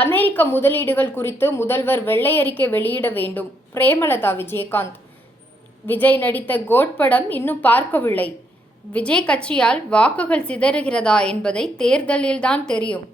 அமெரிக்க முதலீடுகள் குறித்து முதல்வர் வெள்ளை அறிக்கை வெளியிட வேண்டும். பிரேமலதா விஜயகாந்த். விஜய் நடித்த கோட் படம் இன்னும் பார்க்கவில்லை. விஜய் கட்சியால் வாக்குகள் சிதறுகிறதா என்பதை தேர்தலில்தான் தெரியும்.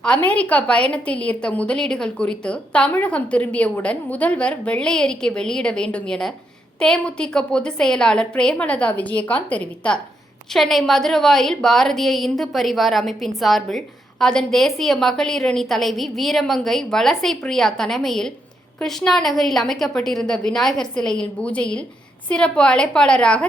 அமெரிக்கா பயணத்தில் ஈர்த்த முதலீடுகள் குறித்து தமிழகம் திரும்பியவுடன் முதல்வர் வெள்ளை அறிக்கை வெளியிட வேண்டும் என தேமுதிக பொதுச் செயலாளர் பிரேமலதா விஜயகாந்த் தெரிவித்தார். சென்னை மதுரவாயில் பாரதிய இந்து பரிவார் அமைப்பின் சார்பில் அதன் தேசிய மகளிர் அணி தலைவி வீரமங்கை வலசை பிரியா தலைமையில் கிருஷ்ணா நகரில் அமைக்கப்பட்டிருந்த விநாயகர் சிலையின் பூஜையில் சிறப்பு அழைப்பாளராக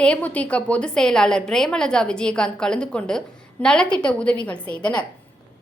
தேமுதிக பொதுச் செயலாளர் பிரேமலதா விஜயகாந்த் கலந்து கொண்டு நலத்திட்ட உதவிகள் செய்தனர்.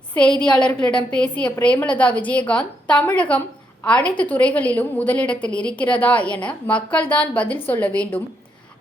செய்தியாளர்களிடம் பேசிய பிரேமலதா விஜயகாந்த் தமிழகம் அனைத்து துறைகளிலும் முதலிடத்தில் இருக்கிறதா என மக்கள்தான் பதில் சொல்ல வேண்டும்.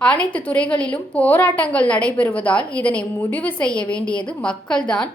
அனைத்து துறைகளிலும் போராட்டங்கள் நடைபெறுவதால் இதனை முடிவு செய்ய வேண்டியது மக்கள்தான்.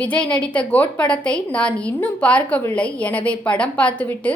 விஜய் நடித்த கோட் படத்தை நான் இன்னும் பார்க்கவில்லை. எனவே படம் பார்த்துவிட்டு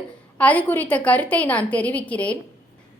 அது குறித்த கருத்தை நான் தெரிவிக்கிறேன்.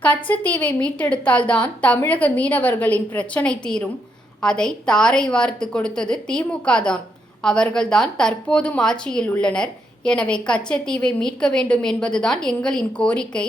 கச்சத்தீவை மீட்டெடுத்தால்தான் தமிழக மீனவர்களின் பிரச்சனை தீரும். அதை தாரை வார்த்து கொடுத்தது திமுக தான். அவர்கள்தான் தற்போதும் ஆட்சியில் உள்ளனர். எனவே கச்சத்தீவை மீட்க வேண்டும் என்பதுதான் எங்களின் கோரிக்கை.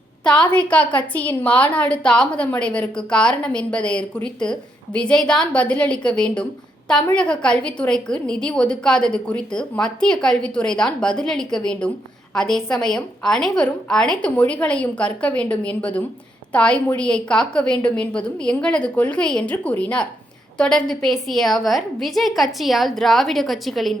தாவேகா கட்சியின் மாநாடு தாமதமடைவதற்கு காரணம் என்பதை குறித்து விஜய்தான் பதிலளிக்க வேண்டும். தமிழக கல்வித்துறைக்கு நிதி ஒதுக்காதது குறித்து மத்திய கல்வித்துறை தான் பதிலளிக்க வேண்டும். அதே சமயம் அனைவரும் அனைத்து மொழிகளையும் கற்க வேண்டும் என்பதும் தாய்மொழியை காக்க வேண்டும் என்பதும் எங்களது கொள்கை என்று கூறினார். தொடர்ந்து பேசிய அவர் விஜய் கட்சியால் திராவிட கட்சிகளின்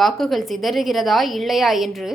வாக்குகள் சிதறுகிறதா இல்லையா என்று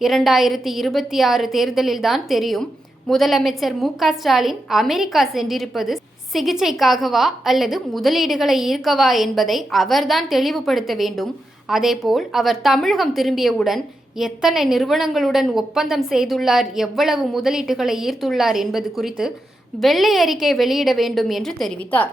இரண்டாயிரத்தி இருபத்தி ஆறு தேர்தலில்தான் தெரியும். முதலமைச்சர் மு க ஸ்டாலின் அமெரிக்கா சென்றிருப்பது சிகிச்சைக்காகவா அல்லது முதலீடுகளை ஈர்க்கவா என்பதை அவர்தான் தெளிவுபடுத்த வேண்டும். அதேபோல் அவர் தமிழகம் திரும்பியவுடன் எத்தனை நிறுவனங்களுடன் ஒப்பந்தம் செய்துள்ளார் எவ்வளவு முதலீட்டுகளை ஈர்த்துள்ளார் என்பது குறித்து வெள்ளை அறிக்கை வெளியிட வேண்டும் என்று தெரிவித்தார்.